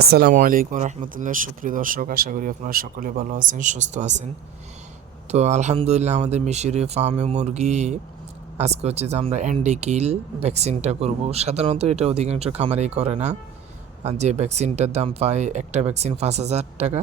আসসালামু আলাইকুম রহমতুল্লাহ। সুপ্রিয় দর্শক, আশা করি আপনারা সকলে ভালো আছেন, সুস্থ আছেন। তো আলহামদুলিল্লাহ আমাদের মিশরীয় ফার্মে মুরগি, আজকে হচ্ছে যে আমরা অ্যান্ডিকিল ভ্যাকসিনটা করব। সাধারণত এটা অধিকাংশ খামারেই করে না। আর যে ভ্যাকসিনটার দাম পায় একটা ভ্যাকসিন পাঁচ হাজার টাকা।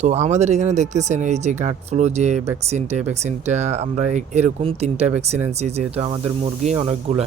তো আমাদের এখানে দেখতেছেন এই যে গার্ড ফ্লু যে ভ্যাকসিনটা ভ্যাকসিনটা আমরা এরকম তিনটা ভ্যাকসিন আনছি যেহেতু আমাদের মুরগি অনেকগুলো।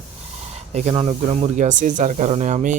এখানে অনেকগুলো মুরগি আছে, যার কারণে আমি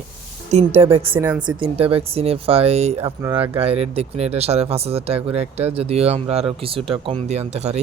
তিনটা ভ্যাকসিন আনছি, তিনটা ভ্যাকসিনে পাই আপনারা গায়ে রেট দেখবেন এটা সাড়ে পাঁচ হাজার টাকা করে একটা, যদিও আমরা আরও কিছুটা কম দিয়ে আনতে পারি।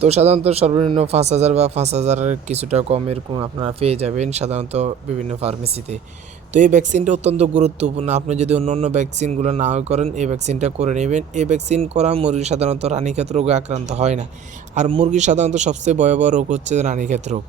তো সাধারণত সর্বনিম্ন পাঁচ হাজার বা পাঁচ হাজারের কিছুটা কম এরকম আপনারা পেয়ে যাবেন, সাধারণত বিভিন্ন ফার্মেসিতে তো এই ভ্যাকসিনটা অত্যন্ত গুরুত্বপূর্ণ। আপনি যদি অন্য অন্য ভ্যাকসিনগুলো নাও করেন, এই ভ্যাকসিনটা করে নেবেন। এই ভ্যাকসিন করা মুরগি সাধারণত রানীক্ষেত রোগে আক্রান্ত হয় না। আর মুরগি সাধারণত সবচেয়ে ভয়াবহ রোগ হচ্ছে রানীক্ষেত রোগ।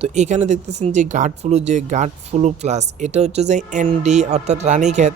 তো এখানে দেখতেছেন যে গার্ড ফ্লু যে গার্ড ফ্লু প্লাস এটা হচ্ছে যে এনডি অর্থাৎ রানীক্ষেত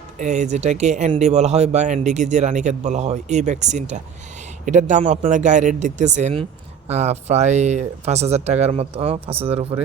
যেটাকে এনডি বলা হয় বা এনডিকে যে রানীক্ষেত বলা হয়, এই ভ্যাকসিনটা এটার দাম আপনারা গায়ে রেট দেখতেছেন প্রায় পাঁচ হাজার টাকার মতো, পাঁচ হাজার উপরে।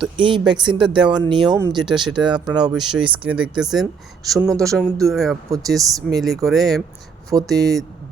তো এই ভ্যাকসিনটা দেওয়ার নিয়ম যেটা সেটা আপনারা অবশ্যই স্ক্রিনে দেখতেছেন। শূন্য দশমিক পঁচিশ মিলি করে প্রতি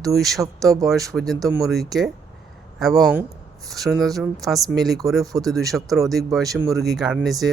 দুই সপ্তাহ বয়স পর্যন্ত মুরগিকে এবং শূন্য দশমিক পাঁচ মিলি করে প্রতি দুই সপ্তাহ অধিক বয়সে মুরগি গাড় নিচে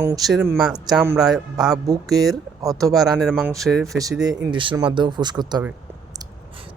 অংশের চামড়ায় বা বুকের অথবা রানের মাংসের ফেসিতে ইঞ্জেকশনের মাধ্যমে ফুস করতে হবে।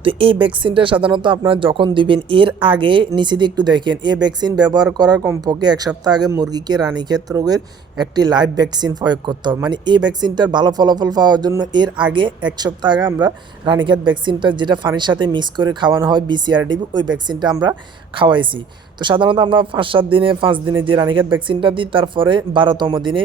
তো এই ভ্যাকসিনটা সাধারণত আপনারা যখন দিবেন, এর আগে নিচে দিয়ে একটু দেখেন, এই ভ্যাকসিন ব্যবহার করার কমপক্ষে এক সপ্তাহ আগে মুরগিকে রানীক্ষেত রোগের একটি লাইভ ভ্যাকসিন প্রয়োগ করতে হবে। মানে এই ভ্যাকসিনটার ভালো ফলাফল পাওয়ার জন্য এর আগে এক সপ্তাহ আগে আমরা রানীক্ষেত ভ্যাকসিনটা যেটা পানির সাথে মিক্স করে খাওয়ানো হয় বিসিআরডিবি ওই ভ্যাকসিনটা আমরা খাওয়াইছি। তো সাধারণত আমরা পাঁচ সাত দিনে, পাঁচ দিনে যে রানীক্ষেত ভ্যাকসিনটা দিই, তারপরে বারোতম দিনে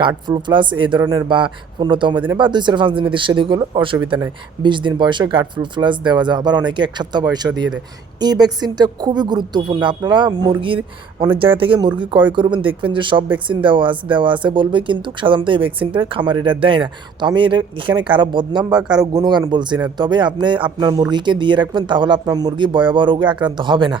গার্ড ফ্লু প্লাস এই ধরনের বা পনেরোতম দিনে বা দুই চার পাঁচ দিনে দিক সেদিক হলো অসুবিধা নেই। বিশ দিন বয়সে গার্ড ফ্লু প্লাস দেওয়া যায়, আবার অনেকে এক সপ্তাহ বয়সও দিয়ে দেয়। এই ভ্যাকসিনটা খুবই গুরুত্বপূর্ণ। আপনারা মুরগির, অনেক জায়গা থেকে মুরগি ক্রয় করবেন, দেখবেন যে সব ভ্যাকসিন দেওয়া আছে দেওয়া আছে বলবে, কিন্তু সাধারণত এই ভ্যাকসিনটা খামারিরা দেয় না। তো আমি এটা, এখানে কারও বদনাম বা কারও গুণগান বলছি না। তবে আপনি আপনার মুরগিকে দিয়ে রাখবেন, তাহলে আপনার মুরগি ভয়াবহ রোগে আক্রান্ত হবে না।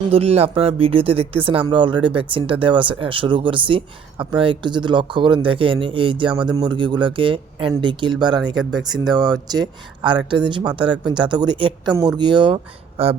আলহামদুলিল্লাহ, আপনারা ভিডিওতে দেখতেছেন আমরা অলরেডি ভ্যাকসিনটা দেওয়া শুরু করছি। আপনারা একটু যদি লক্ষ্য করেন, দেখেন এই যে আমাদের মুরগিগুলোকে অ্যান্ডিকিল বা রানিকাত ভ্যাকসিন দেওয়া হচ্ছে। আর একটা জিনিস মাথায় রাখবেন, যাতে করে একটা মুরগিও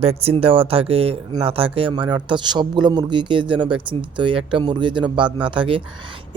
ভ্যাকসিন দেওয়া থাকে, না থাকে মানে অর্থাৎ সবগুলো মুরগিকে যেন ভ্যাকসিন দিতে হয়, একটা মুরগির যেন বাদ না থাকে।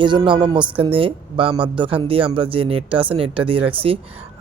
এই জন্য আমরা দিয়ে বা মাধ্যখান দিয়ে আমরা যে নেটটা আছে নেটটা দিয়ে রাখছি।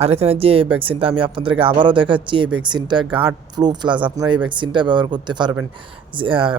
আর এখানে যে ভ্যাকসিনটা আমি আপনাদেরকে আবারও দেখাচ্ছি, এই ভ্যাকসিনটা গার্ড ফ্লু প্লাস আপনারা এই ভ্যাকসিনটা ব্যবহার করতে পারবেন।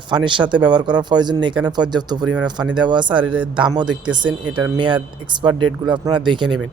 ফানির সাথে ব্যবহার করার প্রয়োজন নেই, এখানে পর্যাপ্ত পরিমাণে ফানি দেওয়া আছে, আর এর দামও দেখতেছেন, এটার মেয়াদ এক্সপায়ার ডেটগুলো আপনারা দেখে নেবেন।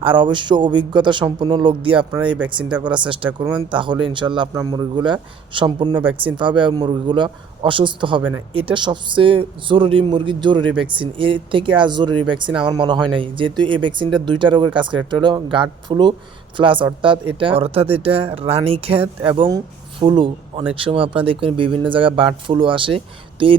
আর অবশ্য অভিজ্ঞতা সম্পন্ন লোক দিয়ে আপনারা এই ভ্যাকসিনটা করার চেষ্টা করবেন, তাহলে ইনশাল্লাহ আপনার মুরগিগুলো সম্পূর্ণ ভ্যাকসিন পাবে আর মুরগিগুলো অসুস্থ হবে না। এটা সবচেয়ে জরুরি, মুরগির জরুরি ভ্যাকসিন এর থেকে আর জরুরি ভ্যাকসিন আমার মনে হয় নাই। যেহেতু এই ভ্যাকসিনটা দুইটা রোগের কাজ করে, একটা হলো গার্ড ফ্লু প্লাস অর্থাৎ এটা অর্থাৎ এটা রানীক্ষেত এবং ফ্লু অনেক সময় আপনারা দেখবেন বিভিন্ন জায়গায় বার্ড ফ্লু আসে। তো এই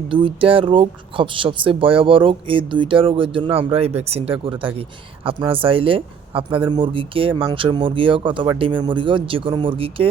দুইটা রোগ সব- সবচেয়ে ভয়াবহ রোগ, এই দুইটা রোগের জন্য আমরা এই ভ্যাকসিনটা করে থাকি। আপনারা চাইলে আপনাদের মুরগিকে, মাংসের মুরগি হোক অথবা ডিমের মুরগি হোক, যে কোনো মুরগিকে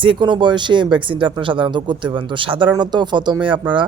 যে কোনো বয়সে ভ্যাকসিনটা আপনারা সাধারণত করতে পারেন। তো সাধারণত প্রথমে আপনারা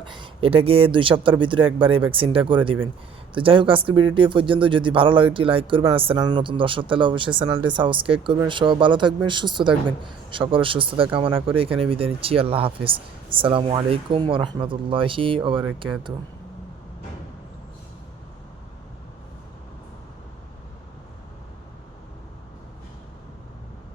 এটাকে দুই সপ্তাহের ভিতরে একবার এই ভ্যাকসিনটা করে দিবেন। তো যাই হোক, আজকের ভিডিওটি পর্যন্ত। যদি ভালো লাগে, একটি লাইক করবেন আর চ্যানেল নতুন দর্শক, তাহলে অবশ্যই চ্যানেলটি সাবস্ক্রাইব করবেন। সবাই ভালো থাকবেন, সুস্থ থাকবেন। সকলের সুস্থতা কামনা করে এখানে বিদায় নিচ্ছি। আল্লাহ হাফিজ। সালামু আলাইকুম রহমতুল্লাহি ওবরাকাতুহ